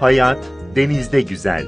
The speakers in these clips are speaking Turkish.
Hayat denizde güzel.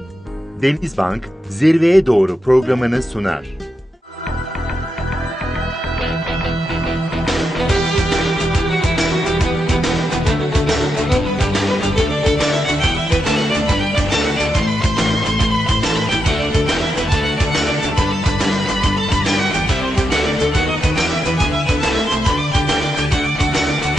Denizbank zirveye doğru programını sunar.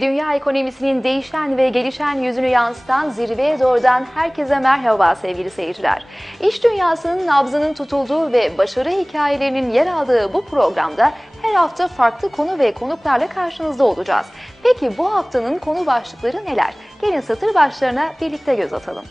Dünya ekonomisinin değişen ve gelişen yüzünü yansıtan zirveye doğrudan herkese merhaba sevgili seyirciler. İş dünyasının nabzının tutulduğu ve başarı hikayelerinin yer aldığı bu programda her hafta farklı konu ve konuklarla karşınızda olacağız. Peki bu haftanın konu başlıkları neler? Gelin satır başlarına birlikte göz atalım.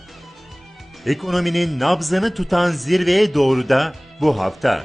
Ekonominin nabzını tutan zirveye doğru da bu hafta.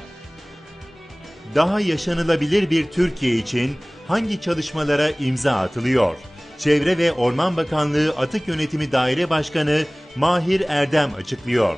Daha yaşanılabilir bir Türkiye için hangi çalışmalara imza atılıyor? Çevre ve Orman Bakanlığı Atık Yönetimi Daire Başkanı Mahir Erdem açıklıyor.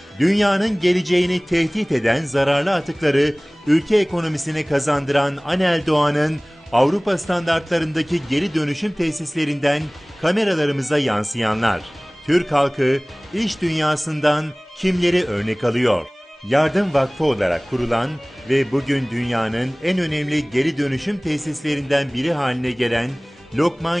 Dünyanın geleceğini tehdit eden zararlı atıkları ülke ekonomisine kazandıran Anel Doğan'ın Avrupa standartlarındaki geri dönüşüm tesislerinden kameralarımıza yansıyanlar. Türk halkı iş dünyasından kimleri örnek alıyor? Yardım Vakfı olarak kurulan ve bugün dünyanın en önemli geri dönüşüm tesislerinden biri haline gelen Lokman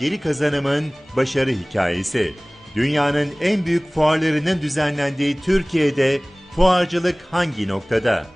Geri Kazanım'ın başarı hikayesi. Dünyanın en büyük fuarlarının düzenlendiği Türkiye'de fuarcılık hangi noktada?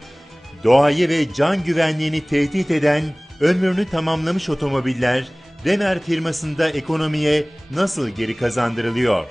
Doğayı ve can güvenliğini tehdit eden ömrünü tamamlamış otomobiller Remer firmasında ekonomiye nasıl geri kazandırılıyor?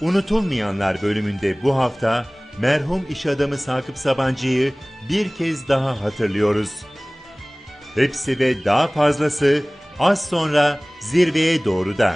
Unutulmayanlar bölümünde bu hafta merhum iş adamı Sakıp Sabancı'yı bir kez daha hatırlıyoruz. Hepsi ve daha fazlası az sonra zirveye doğru da.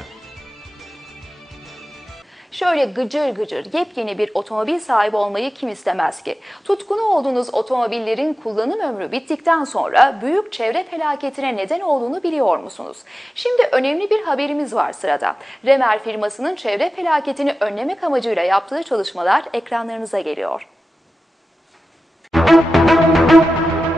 Şöyle gıcır gıcır yepyeni bir otomobil sahibi olmayı kim istemez ki? Tutkunu olduğunuz otomobillerin kullanım ömrü bittikten sonra büyük çevre felaketine neden olduğunu biliyor musunuz? Şimdi önemli bir haberimiz var sırada. Remer firmasının çevre felaketini önlemek amacıyla yaptığı çalışmalar ekranlarınıza geliyor.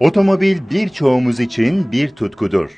Otomobil birçoğumuz için bir tutkudur.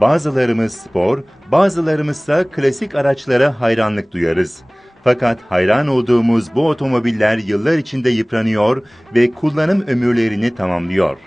Bazılarımız spor, bazılarımızsa klasik araçlara hayranlık duyarız. Fakat hayran olduğumuz bu otomobiller yıllar içinde yıpranıyor ve kullanım ömürlerini tamamlıyor.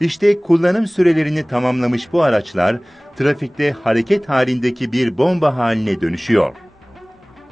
İşte kullanım sürelerini tamamlamış bu araçlar trafikte hareket halindeki bir bomba haline dönüşüyor.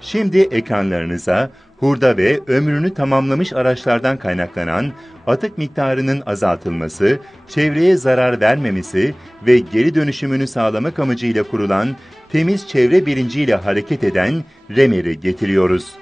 Şimdi ekranlarınıza hurda ve ömrünü tamamlamış araçlardan kaynaklanan atık miktarının azaltılması, çevreye zarar vermemesi ve geri dönüşümünü sağlamak amacıyla kurulan temiz çevre bilinciyle hareket eden REMER'i getiriyoruz.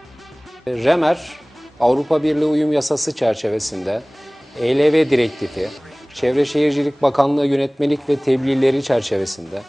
REMER, Avrupa Birliği Uyum Yasası çerçevesinde ELV direktifi, Çevre Şehircilik Bakanlığı yönetmelik ve tebliğleri çerçevesinde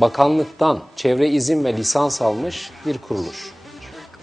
bakanlıktan çevre izin ve lisans almış bir kuruluş.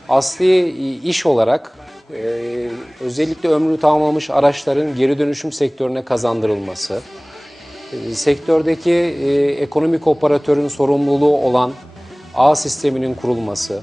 Asli iş olarak e, özellikle ömrü tamamlamış araçların geri dönüşüm sektörüne kazandırılması, e, sektördeki e, ekonomik operatörün sorumluluğu olan ağ sisteminin kurulması,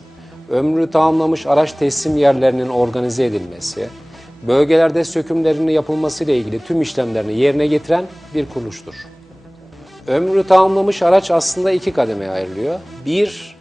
ömrü tamamlamış araç teslim yerlerinin organize edilmesi, bölgelerde sökümlerinin yapılması ile ilgili tüm işlemlerini yerine getiren bir kuruluştur. Ömrü tamamlamış araç aslında iki kademeye ayrılıyor. Bir,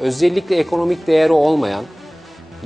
özellikle ekonomik değeri olmayan,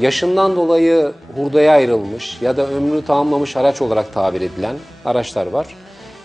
yaşından dolayı hurdaya ayrılmış ya da ömrü tamamlamış araç olarak tabir edilen araçlar var.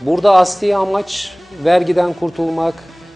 Burada asli amaç vergiden kurtulmak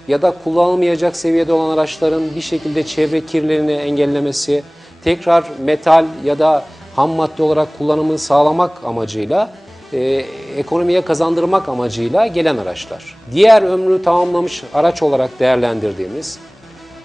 ya da kullanılmayacak seviyede olan araçların bir şekilde çevre kirlerini engellemesi, tekrar metal ya da ham madde olarak kullanımını sağlamak amacıyla e, ekonomiye kazandırmak amacıyla gelen araçlar. Diğer ömrü tamamlamış araç olarak değerlendirdiğimiz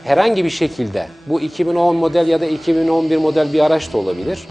herhangi bir şekilde bu 2010 model ya da 2011 model bir araç da olabilir.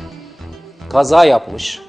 Kaza yapmış,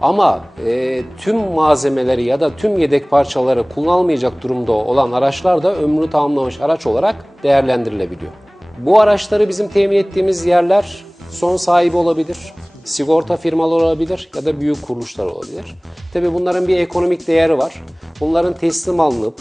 Ama e, tüm malzemeleri ya da tüm yedek parçaları kullanılmayacak durumda olan araçlar da ömrünü tamamlamış araç olarak değerlendirilebiliyor. Bu araçları bizim temin ettiğimiz yerler son sahibi olabilir, sigorta firmaları olabilir ya da büyük kuruluşlar olabilir. Tabi bunların bir ekonomik değeri var. Bunların teslim alınıp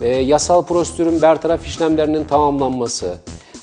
e, yasal prosedürün bertaraf işlemlerinin tamamlanması,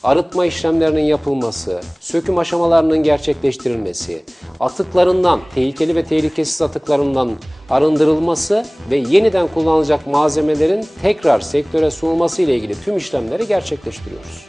arıtma işlemlerinin yapılması, söküm aşamalarının gerçekleştirilmesi, atıklarından, tehlikeli ve tehlikesiz atıklarından arındırılması ve yeniden kullanılacak malzemelerin tekrar sektöre sunulması ile ilgili tüm işlemleri gerçekleştiriyoruz.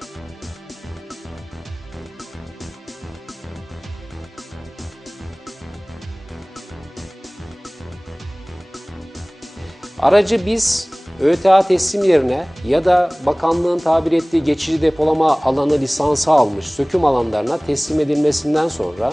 Aracı biz ÖTA teslim yerine ya da bakanlığın tabir ettiği geçici depolama alanı lisansı almış söküm alanlarına teslim edilmesinden sonra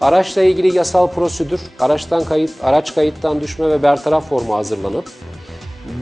araçla ilgili yasal prosedür, araçtan kayıt, araç kayıttan düşme ve bertaraf formu hazırlanıp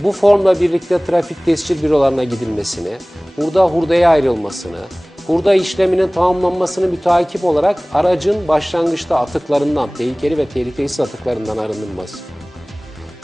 bu formla birlikte trafik tescil bürolarına gidilmesini, burada hurdaya ayrılmasını, hurda işleminin tamamlanmasını müteakip olarak aracın başlangıçta atıklarından, tehlikeli ve tehlikesiz atıklarından arınılması.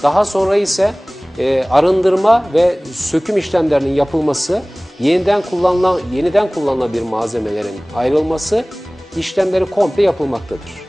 Daha sonra ise e, arındırma ve söküm işlemlerinin yapılması, yeniden kullanılan yeniden kullanılabilir malzemelerin ayrılması işlemleri komple yapılmaktadır.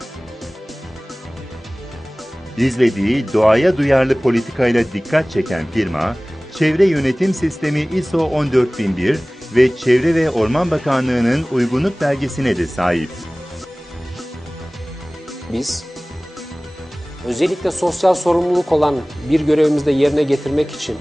İzlediği doğaya duyarlı politikayla dikkat çeken firma, Çevre Yönetim Sistemi ISO 14001 ve Çevre ve Orman Bakanlığı'nın uygunluk belgesine de sahip. Biz özellikle sosyal sorumluluk olan bir görevimizi de yerine getirmek için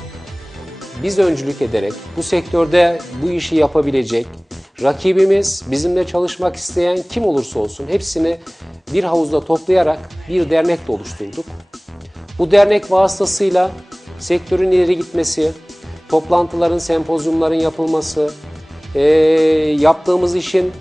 biz öncülük ederek bu sektörde bu işi yapabilecek rakibimiz, bizimle çalışmak isteyen kim olursa olsun hepsini bir havuzda toplayarak bir dernek de oluşturduk. Bu dernek vasıtasıyla sektörün ileri gitmesi, toplantıların, sempozyumların yapılması, e, yaptığımız işin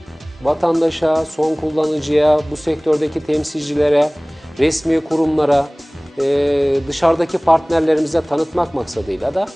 vatandaşa, son kullanıcıya, bu sektördeki temsilcilere, resmi kurumlara, e, dışarıdaki partnerlerimize tanıtmak maksadıyla da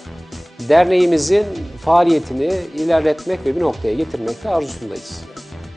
derneğimizin faaliyetini ilerletmek ve bir noktaya getirmekte arzusundayız.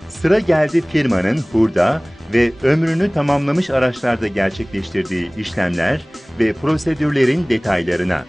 Sıra geldi firmanın hurda ve ömrünü tamamlamış araçlarda gerçekleştirdiği işlemler ve prosedürlerin detaylarına.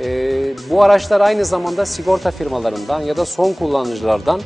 Ee, bu araçlar aynı zamanda sigorta firmalarından ya da son kullanıcılardan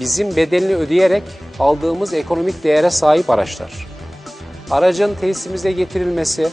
bizim bedelini ödeyerek aldığımız ekonomik değere sahip araçlar. Aracın tesisimize getirilmesi,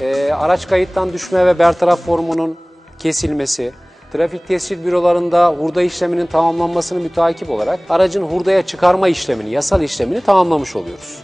e, araç kayıttan düşme ve bertaraf formunun kesilmesi, trafik tescil bürolarında hurda işleminin tamamlanmasını müteakip olarak aracın hurdaya çıkarma işlemini, yasal işlemini tamamlamış oluyoruz.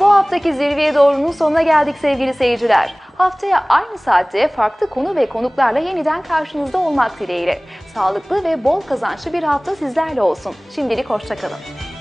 Bu haftaki zirveye doğrunun sonuna geldik sevgili seyirciler. Haftaya aynı saatte farklı konu ve konuklarla yeniden karşınızda olmak dileğiyle. Sağlıklı ve bol kazançlı bir hafta sizlerle olsun. Şimdilik hoşçakalın.